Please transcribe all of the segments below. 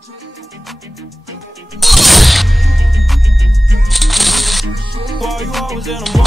Why you always in a mood?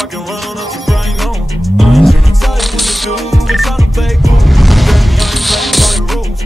Fucking run on up to Brian on. I ain't trying to tell you what to do, but trying to play cool. Damn, I ain't playing by the rules.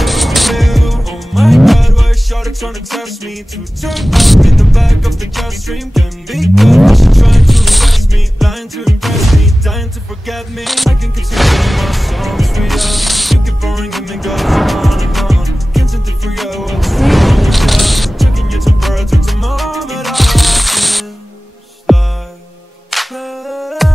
Everything Oh my god, why is Shawty trying to test me? To turn up in the back of the gas stream can be good. She trying to arrest me, lying to impress me, dying to forget me. I can continue my songs, sweetheart.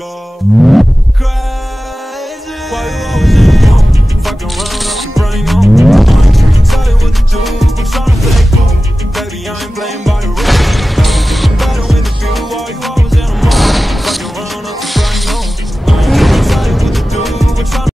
go crazy.